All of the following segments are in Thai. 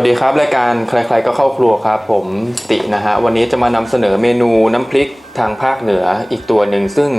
วัสดีครับ รายการใคร ๆ ก็เข้าครัวครับ ผมตินะฮะวันนี้จะมานำเสนอเมนูน้ำพริกทางภาคเหนืออีกตัวหนึ่งซึ่ง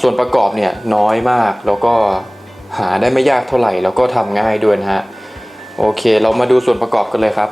ส่วนประกอบเนี่ยน้อยมาก แล้วก็หาได้ไม่ยากเท่าไหร่ แล้วก็ทำง่ายด้วยนะฮะโอเค เรามาดูส่วนประกอบกันเลยครับ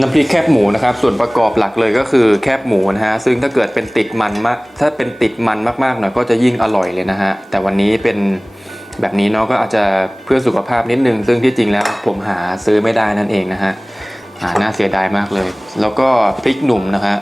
น้ำพริกแคบหมูนะครับ ส่วนประกอบหลักเลยก็คือแคบหมูนะฮะซึ่งถ้าเกิดเป็นติดมันมากถ้าเป็นติดมันมากๆหน่อยก็จะยิ่งอร่อยเลยนะฮะแต่วันนี้เป็น แบบนี้เนาะก็อาจจะเพื่อสุขภาพนิดนึง ซึ่งที่จริงแล้วผมหาซื้อไม่ได้นั่นเองนะฮะหาน่าเสียดายมากเลย แล้วก็พริกหนุ่มนะฮะ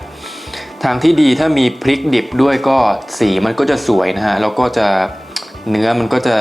ทางที่ดีถ้ามีพริกดิบด้วยก็สีมันก็จะสวยนะฮะแล้วก็จะเนื้อมันก็จะ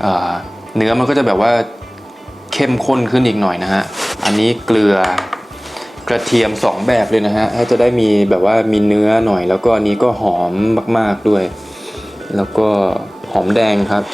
เเนื้อมันก็จะแบบว่าเข้มข้นขึ้นอีกหน่อยนะฮะอันนี้เกลือกระเทียม 2 แบบเลยนะฮะให้จะได้มีแบบว่ามีเนื้อหน่อย แล้วก็อันนี้ก็หอมมาก ๆด้วย แล้วก็หอมแดงครับ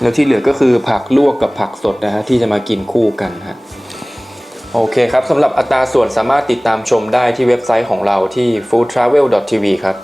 แล้วที่เหลือก็คือผักลวกกับผักสดนะฮะที่จะมากินคู่กันฮะโอเคครับสำหรับอัตราส่วนสามารถติดตามชมได้ที่เว็บไซต์ของเราที่ foodtravel.tv ครับ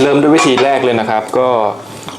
เริ่มด้วยวิธีแรกเลยนะครับ ก็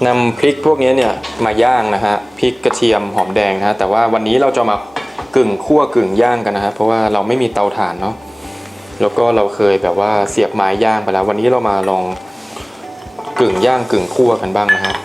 นำพริกพวกนี้เนี่ยมาย่างนะฮะพริกกระเทียมหอมแดงนะฮะแต่ว่าวันนี้เราจะมากึ่งคั่วกึ่งย่างกันนะฮะเพราะว่าเราไม่มีเตาถ่านเนาะ แล้วก็เราเคยแบบว่าเสียบไม้ย่างไปแล้ว วันนี้เรามาลองกึ่งย่างกึ่งคั่วกันบ้างนะฮะ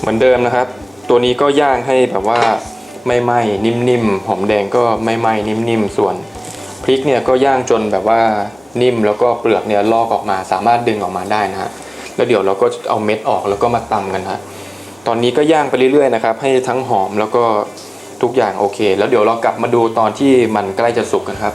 เหมือนเดิมนะครับ ตัวนี้ก็ย่างให้แบบว่าไม่ไหม้นิ่มๆหอมแดงก็ไม่ไหม้นิ่มๆส่วนพริกเนี่ยก็ย่างจนแบบว่านิ่มแล้วก็เปลือกเนี่ยลอกออกมา สามารถดึงออกมาได้นะฮะแล้วเดี๋ยวเราก็เอาเม็ดออกแล้วก็มาตำกันฮะ ตอนนี้ก็ย่างไปเรื่อยๆนะครับ ให้ทั้งหอมแล้วก็ทุกอย่างโอเค แล้วเดี๋ยวเรากลับมาดูตอนที่มันใกล้จะสุกกันครับ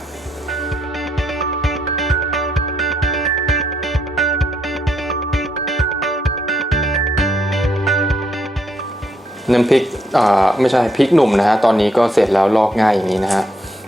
น้ำพริกอ่าไม่ใช่พริกหนุ่มนะฮะตอนนี้ก็เสร็จแล้วลอกง่ายอย่างนี้นะฮะ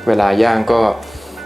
เวลาย่างก็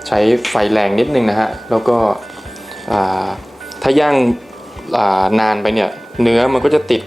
ใช้ไฟแรงนิดนึงนะฮะแล้วก็อ่าถ้าย่างานานไปเนี่ยเนื้อมันก็จะติด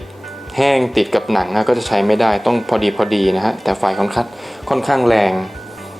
แห้งติดกับหนังนะก็จะใช้ไม่ได้ต้องพอดีพอดีนะฮะแต่ไฟค่อนข้างค่อนข้างแรง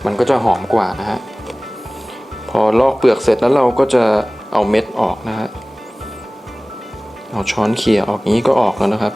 มันก็จะหอมกว่านะฮะพอลอกเปลือกเสร็จแล้วเราก็จะเอาเม็ดออกนะฮะเอาช้อนเขี่ยออกงนี้ก็ออกแล้วนะครับ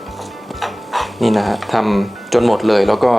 นี่นะฮะทำจนหมดเลยแล้วก็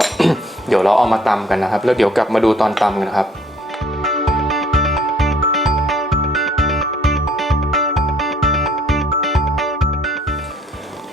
เดี๋ยวเราเอามาตำกันนะครับ แล้วเดี๋ยวกลับมาดูตอนตำกันนะครับ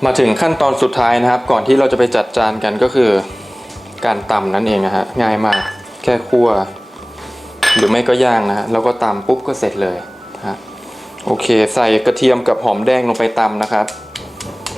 มาถึงขั้นตอนสุดท้ายนะครับ ก่อนที่เราจะไปจัดจานกันก็คือ การตำนั่นเองนะฮะง่ายมากแค่คั่ว หรือไม่ก็ย่างนะฮะแล้วก็ตำปุ๊บก็เสร็จเลยนะฮะโอเค ใส่กระเทียมกับหอมแดงลงไปตำนะครับ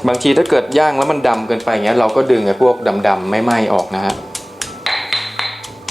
บางทีถ้าเกิดย่างแล้วมันดำเกินไปอย่างเงี้ยเราก็ดึงไอ้พวกดำๆไม่ไหม้ออกนะฮะ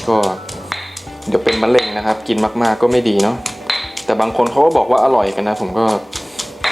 ก็เดี๋ยวเป็นมะเร็งนะครับ กินมากๆก็ไม่ดีเนาะแต่บางคนเขาก็บอกว่าอร่อยกันนะ ผมก็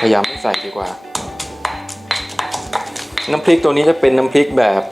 พยายามไม่ใส่ดีกว่า น้ำพริกตัวนี้จะเป็นน้ำพริกแบบ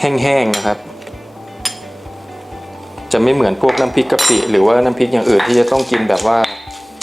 แห้งๆนะครับ จะไม่เหมือนพวกน้ำพริกกะปิ หรือว่าน้ำพริกอย่างอื่นที่จะต้องกินแบบว่า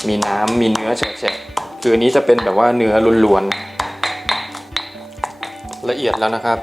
มีน้ำมีเนื้อแฉะๆคืออันนี้จะเป็นแบบว่าเนื้อล้วนๆละเอียดแล้วนะครับ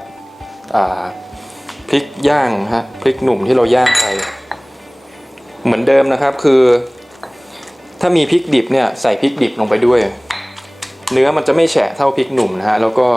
พริกย่างฮะพริกหนุ่มที่เราย่างไป เหมือนเดิมนะครับคือ ถ้ามีพริกดิบเนี่ยใส่พริกดิบลงไปด้วย เนื้อมันจะไม่แฉะเท่าพริกหนุ่มนะฮะแล้วก็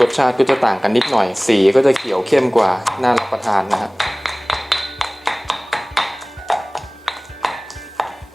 รสชาติก็จะต่างกันนิดหน่อย สีก็จะเขียวเข้มกว่าน่ารับประทานนะฮะ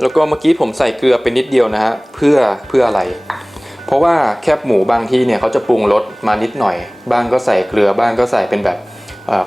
แล้วก็เมื่อกี้ผมใส่เกลือไปนิดเดียวนะฮะเพื่อเพื่ออะไร เพราะว่าแคบหมูบางที่เนี่ยเขาจะปรุงรสมานิดหน่อย บ้างก็ใส่เกลือบ้างก็ใส่เป็นแบบ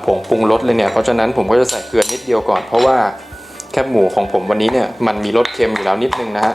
ผงปรุงรสเลยเนี่ยเพราะฉะนั้นผมก็จะใส่เกลือนิดเดียวก่อน เพราะว่าแคบหมูของผมวันนี้เนี่ยมันมีรสเค็มอยู่แล้วนิดนึงนะฮะ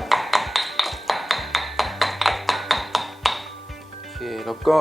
แล้วก็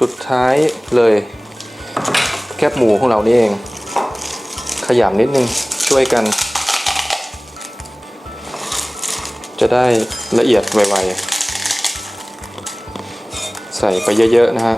สุดท้ายเลยแคบหมูของเรานี่เอง ขยำนิดนึงช่วยกัน จะได้ละเอียดไวๆ ใส่ไปเยอะๆนะฮะ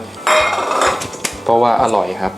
เพราะว่าอร่อยครับ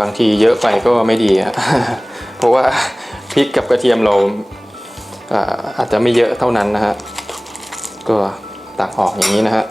บางทีเยอะไปก็ไม่ดีอะเพราะว่าพริกกับกระเทียมเราอาจจะไม่เยอะเท่านั้นนะฮะก็ตักออกอย่างนี้นะฮะ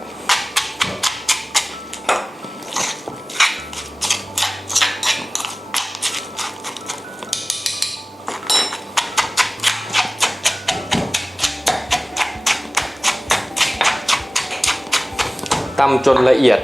ตำจนละเอียด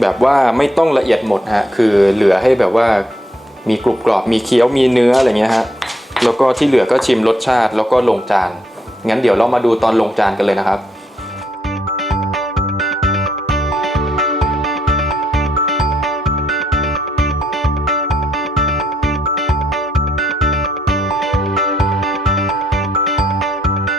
แบบว่าไม่ต้องละเอียดหมดฮะคือเหลือให้แบบว่ามีกรุบกรอบมีเคี้ยวมีเนื้ออะไรเงี้ยฮะแล้วก็ที่เหลือก็ชิมรสชาติแล้วก็ลงจานงั้นเดี๋ยวเรามาดูตอนลงจานกันเลยนะครับ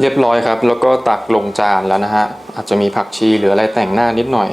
เรียบร้อยครับ แล้วก็ตักลงจานแล้วนะฮะ อาจจะมีผักชีหรืออะไรแต่งหน้านิดหน่อย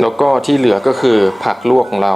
แล้วก็ที่เหลือก็คือผักลวกของเรา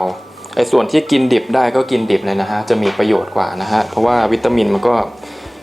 ไอ้ส่วนที่กินดิบได้ก็กินดิบเลยนะฮะ จะมีประโยชน์กว่านะฮะ เพราะว่าวิตามินมันก็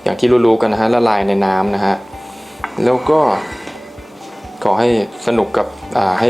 อย่างที่รู้ๆกันนะฮะละลายในน้ำนะฮะ แล้วก็ ขอให้สนุกกับอ่าให้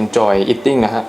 enjoy eating นะฮะ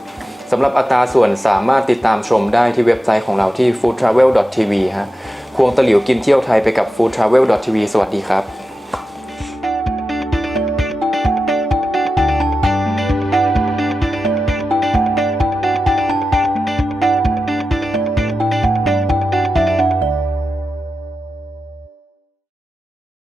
สำหรับอัตราส่วนสามารถติดตามชมได้ที่เว็บไซต์ของเราที่ foodtravel.tv ฮะ ควงตะหลิวกินเที่ยวไทยไปกับ foodtravel.tv สวัสดีครับ